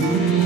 Mm.